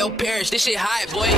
Ayo, Parrish, this shit hot, boy.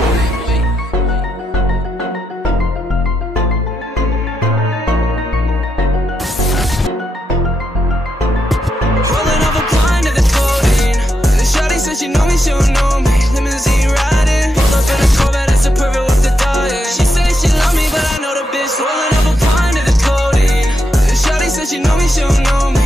She know me, she don't know me. Limousine riding. Pull up in a Corvette, it's a perfect with the diet. She say she love me, but I know the bitch. Rolling up a pint of the codeine. Shawty said she know me, she don't know me.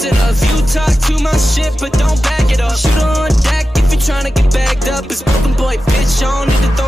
Fast enough. You talk too much shit, but don't back it up. Shoot on deck if you're trying to get bagged up. It's broken boy, bitch, need to